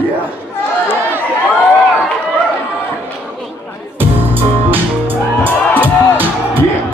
Yeah. Yeah.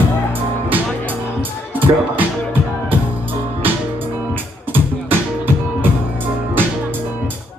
Come.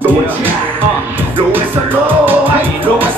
Lo es solo, lo es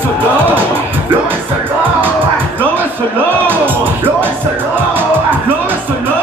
solo, lo es solo.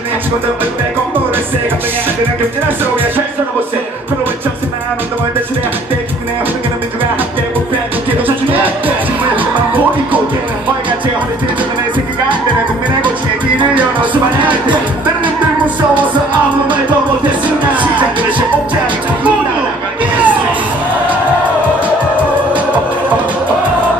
내 친구들만 빼고 모를세 감동의 아들은 경제란 소리야 찰서로 못세 프로의 청소만 운동을 대신해 한때 기분에 흐르는 민주가 한때 목표한 국회도 자중해 정말 그만 보니 고개 멀같이 허리띠를 쫓아내 생각 안 되는 국민의 고치의 길을 열어 수많은 한때 다른 애들 무서워서 아무 말도 못했어.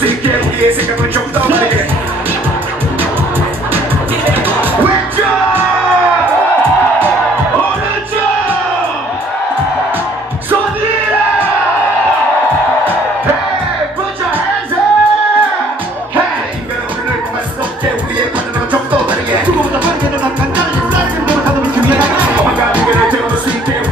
musikiem Orange! Sony!